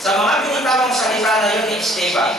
Sa mga binitawang salita na yun ni Esteban,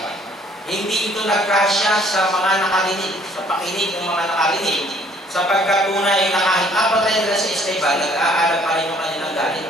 hindi ito nagkasya sa mga nakarinig, sa pakinig ng mga nakarinig, sapagkat tunay na kahit apat na nila si Esteban, nag-aalab pa rin yung kanilang galit.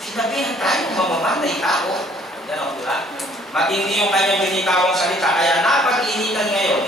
Sinabihan tayo, mamamatay tao. Ganon, di ba? Matindi yung kanyang binitawang salita, kaya napag-initan ngayon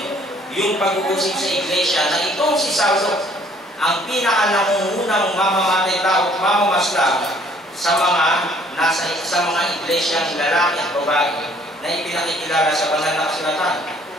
yung pag-uusig sa iglesia na itong si Saulo ang pinaka-nangungunang mamamatay tao, mamamasla sa mga nasa sa mga iglesyang lalaki at babae na ipinakikilala sa banal na kasulatan.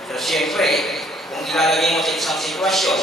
So, siyempre, kung ilalagay mo sa isang sitwasyon,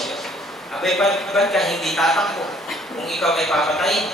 abay, ba't, ba't ka hindi tatakbo kung ikaw ay papatayin?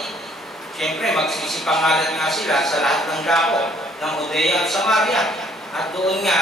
Siyempre, magsisipangalan nga sila sa lahat ng dako ng Udea at Samaria. At doon nga,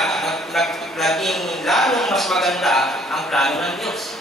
naging lalong mas maganda ang plano ng Diyos.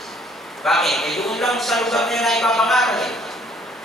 Bakit? Eh, doon lang sa lugar na yun ay ipapangaral eh.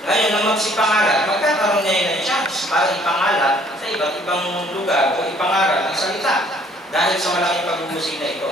Ngayon, nang magsipangaral, magkakaroon niya ng chance para ipangaral sa iba't ibang lugar o ipangaral ang salita dahil sa malaking pag-uusig na ito.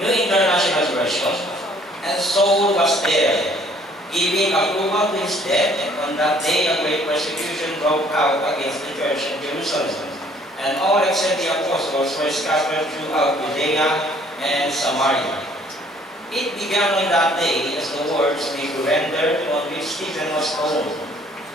New International Version, and Saul was there, giving approval to his death, and on that day a great persecution broke out against the church in Jerusalem. And all except the apostles were scattered throughout Judea and Samaria. It began on that day as the words may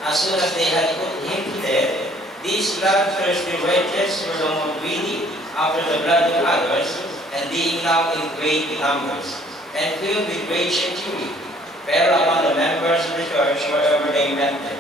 As soon as they had put him to death, these bloodthirsty wretches were more greedy after the blood of others, and being now in great numbers, and filled with great fury, fell upon the members of the church wherever they met them,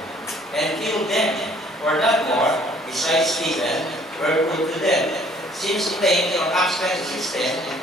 and killed them. For that more, besides Stephen, were put to death, since on Acts 26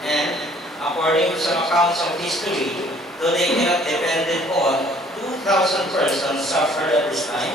and according to some accounts of history, though they cannot depended on, 2,000 persons suffered at this time,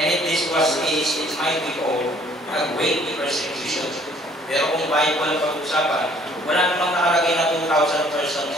and if this was case, it might be called a great persecution. Pero kung Bible pag-usapan, wala namang nakalagay na 2,000 persons.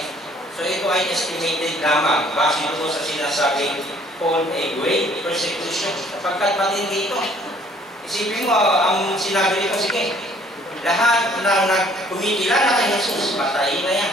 So ito ay estimated lamang base ito sa sinasabing called a great persecution. Sapagkat matindi ito. Isipin mo, ang sinabi nito, sige, lahat ng nagkumikilala kay Jesus, patay na yan.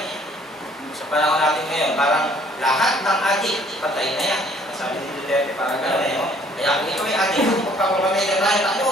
Sa panahon natin ngayon, parang lahat ng adik, patay na yan. Sabi ni Duterte, parang gano'n eh. No? Kaya kung ito ay adik, pagpapapatay ka tayo, takbo.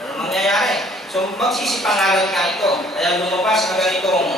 Ano mangyayari? So magsisipangalan ka ito. Kaya lumabas ang ganitong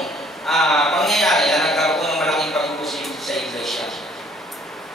uh, pangyayari na nagkaroon ng malaking pag-ubusig sa iglesia.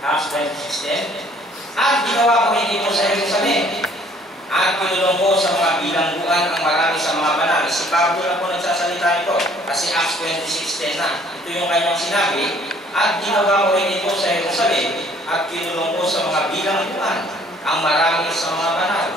Acts 26.10 At ginawa ko ito sa Jerusalem at pinulong ko sa mga bilangguan ang marami sa mga banal. Si Pablo na po nagsasalita ito kasi Acts 26.10 na. Ito yung kanyang sinabi. At ginawa ko rin ito sa Jerusalem at kinulong ko sa mga bilangguan ang marami sa mga banal.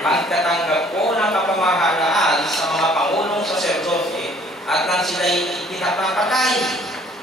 Pagkatanggap ko ng kapamahalaan sa mga pangulong saserdote at nang sila'y pinapapatay.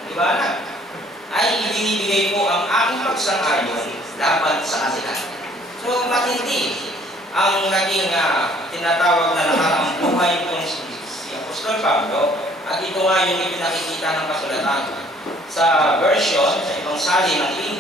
Di ba na? Ay ibinibigay ko ang aking pagsang-ayon laban sa kanila. So, matindi ang naging uh, tinatawag na nakaraang buhay si, si Apostol Pablo at ito nga yung ipinakikita ng kasulatan. Sa version, sa ibang sali ng King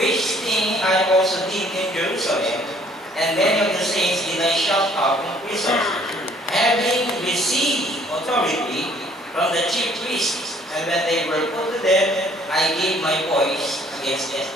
which thing I also did in Jerusalem, and many of the saints did I shout out in prison, having received authority from the chief priests, and when they were put to death, I gave my voice against them.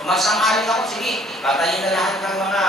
Sumasang-aling ako, sige, patayin na lahat ng mga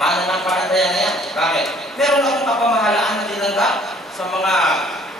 mananampalataya na yan. Bakit? Meron akong kapamahalaan na tinanggap sa mga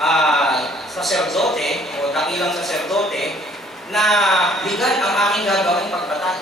uh, saserdote o dakilang saserdote na legal ang aking gagawin pagbatay.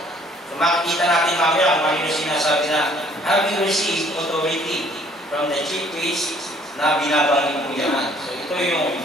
So makikita natin mamaya kung ano yung sinasabi na having received authority from the chief priest na binabanggit po yan. So ito yung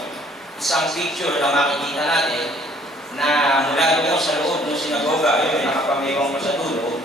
isang picture na makikita natin na mula doon sa loob ng sinagoga, yun, nakapamiwang ko sa dulo,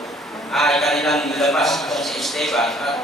ay kanilang nilabas kung si Esteban at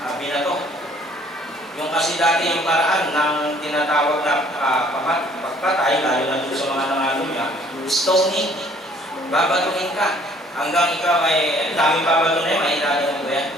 uh, binato. Yung kasi dati yung paraan ng tinatawag na uh, pagpatay, lalo na doon sa mga nangalo niya, stoning, babatuhin ka. Hanggang ikaw ay, ang daming babato na yun, may ilalim mo ba yan?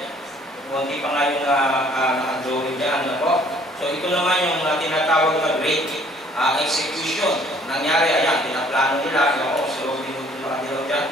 Kunti pa nga yung uh, uh, nakadrawing dyan, ano po? So ito naman yung uh, tinatawag na great uh, execution. Nangyari, ayan, pinaplano nila, yung oh, si Robin Hood yung nakadilaw dyan.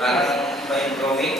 Parang iba yung drawing.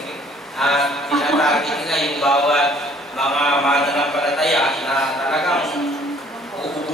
Uh, tinatarget nila yung bawat mga mananampalataya na talagang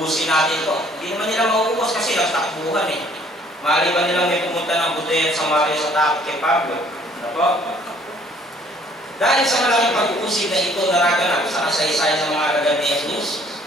uubusin natin to. Hindi naman nila mauubos kasi nagtakbuhan eh. Mali ba nilang may pumunta ng Budaya sa Maria sa takot kay Pablo? Ano po? Dahil sa malaking pag-uusig na ito naraganap sa kasaysayan ng mga alagad ni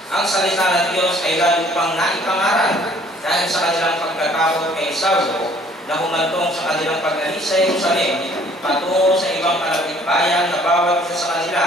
ang salita ng Diyos ay lalo pang naipangaral dahil sa kanilang pagkatakot kay Saulo na humantong sa kanilang pag-alis sa Jerusalem patungo sa ibang kalapit bayan na bawat isa sa kanila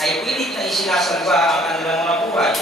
ay pilit na isinasalba ang kanilang mga buhay.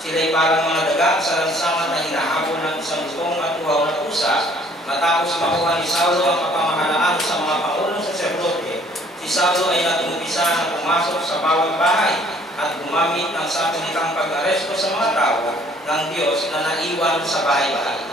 Sila'y parang mga daga sa lansangan na hinahabol ng isang gustong at tuhaw na pusa matapos makuha ni Saulo ang kapamahalaan sa mga pangulong saserdote Si Saulo ay natumpisa na pumasok sa bawat bahay at gumamit ng sapunitang pag-aresto sa mga tao ng Diyos na naiwan sa bahay-bahay.